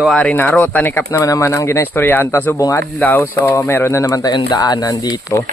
So ari na ro tanikap naman naman ang ginaistoryahan ta subong adlaw. So meron na naman tayong daanan dito.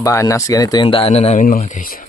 Banas ganito yung daanan namin mga guys.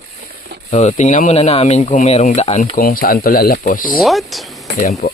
So tingnan muna namin kung merong daan kung saan to lalapos. What? Ayan po.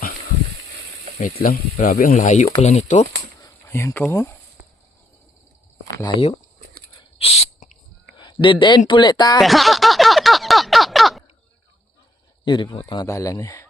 Wait lang. Grabe ang layo pala nito. Ayan po. Layo. Shh. Dead end pulit ta. Yun po, tangadalan eh.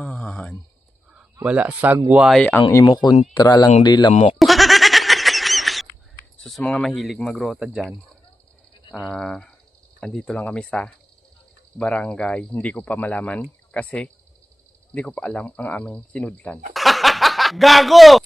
Ah. Wala sagway ang imo kontra lang di lamok. so sa mga mahilig magrota dyan, ah, andito lang kami sa barangay. Hindi ko pa malaman kasi hindi ko pa alam ang aming sinudlan. Gago!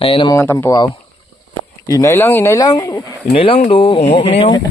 Ayan ang mga tampuaw. Inay lang, inay lang. Inay lang do. Ungo niyo.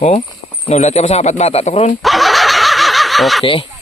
Oh, naulat ka pa sa apat bata to kron. Okay.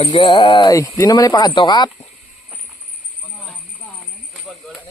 Agay. Di naman ipakadto kap.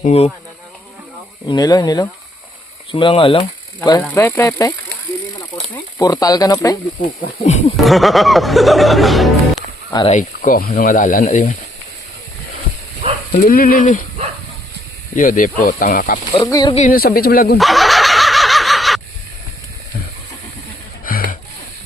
Oo. Inay lang. Sumala nga lang. Pre, pre, pre, pre. Portal ka na, pre. Aray ko. Ano nga dalan? Ay, man. Lili, lili. Yo, de po, tanga kap. Orgi, orgi, yun sabi sa blagon.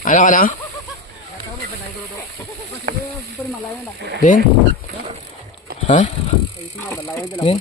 Ano ka na? Din? Ha? Din?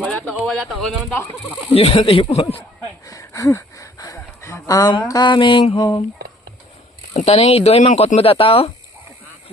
Wala to, oh, wala to. Oh, naman daw. Yun, tipon. I'm coming home. Ang tanong ido ay mangkot mo data, oh.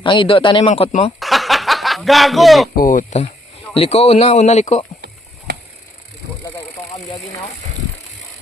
Ang ido, tanay mangkot mo. Gago! Puta. Liko, una, una liko.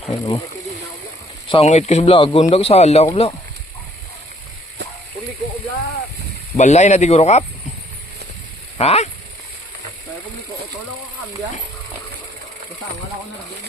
Ano mo? Sangit ko sa vlog, gunda ko sa hala ko vlog. Balay na diguro kap? Ha?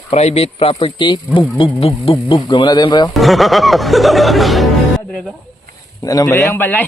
Private property. Bug, bug, bug, bug, bug. Gama natin pa. Dire to. Anong Dire balay? ang balay.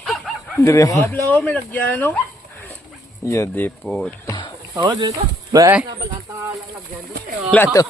Dire mo. Abla ko, may lagyan, no? Yo, di puta. Oo, dire to. Pre? Lato.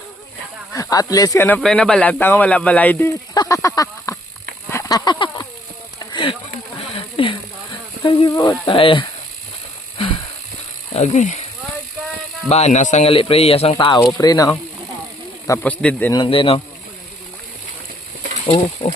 At least ka na pre na balanta nga wala balay din. Ay, po tayo. Okay. Ba, nasa ngali pre, yasang tao pre na. oh. Tapos did din lang din oh. Oh, oh.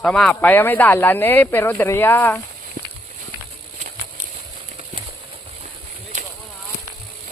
Sama pa may dalan eh, pero diriya.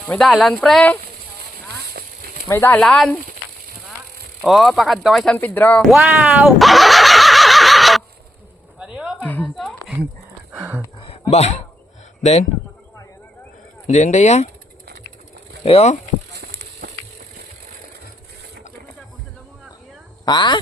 May dalan, pre. May dalan. Oh, pakadto kay San Pedro. Wow! ba? Den? Den de ya? Ayo. Ha?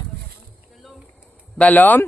Dalom?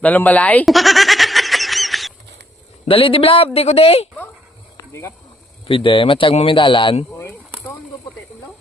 Dalom balay? Dali di blab, di ko di. Pwede, matiyag mo may dalan. Tondo po, teto lang.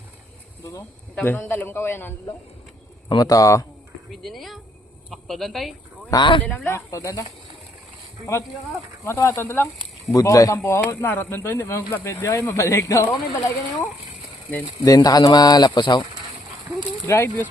Doon, Dahil- Tapos dalom ka, wala nandalo. Ano to? Pwede na yan. Akto dan tayo. Ha? Dalam lang. Akto dan ta. Mat matawa tondo lang. Budlay. tampo ako, narot dan to, hindi mo magla pwede ay mabalik daw. Oo, may balay ka niyo. Then, Din ta ka na malapos aw.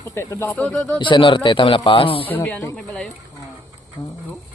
potato lang ako. To, to, Isa norte ta malapas. Ba ano, may balay yun?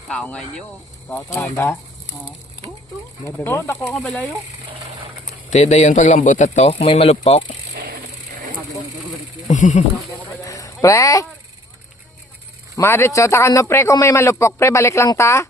Tao nga yun. Tanda? Oo. To, dako nga balay yun. Te dayon paglambot at to, may malupok. pre! Marit, so takan no pre kung may malupok pre, balik lang ta.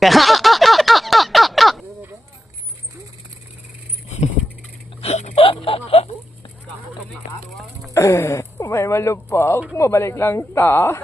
kung may malupok, mabalik lang ta.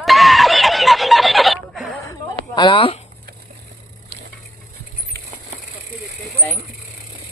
ano?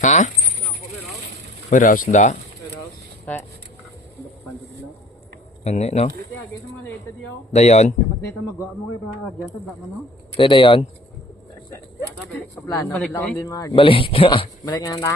Ha? Warehouse da? Ano no? Dayon? Te dayon? Plano, balik din mag. Balik na. Balik nga na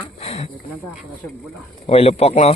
Way lupok no?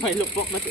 May lupok na si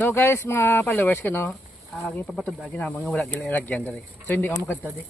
so guys, mga followers ko no, agi pa patod agi namang wala gila ilagyan dali. So hindi ako makadto di.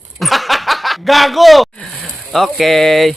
Gago! Okay.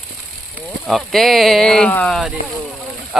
Okay. Ah.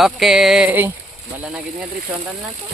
Okay. Wala na gid nga diri sondan na to.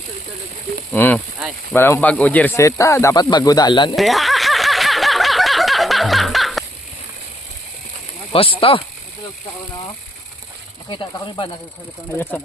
Mm. Ay. Walang bago jersey ta, dapat bago dalan. Posto! Natulog sa ko na. Nakita ka kami ba nasa sa likod ng bata.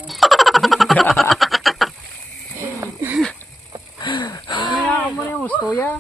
Ano mo yung gusto ya?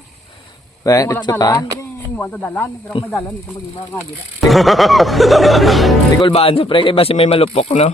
Eh, Wala dito dalan, ta. yung wala dalan, pero may dalan ito mag-iba nga gila. Di ko baan sa pre, kay basi may malupok, no?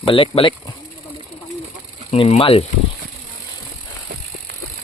Balik, balik. Nimal.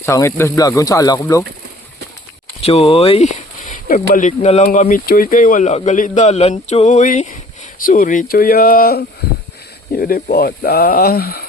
Sangit dos vlog, kung sala ko vlog. Choy, nagbalik na lang kami, Choy, kay wala gali dalan, Choy. Sorry, Choy, ah. Yun, pota.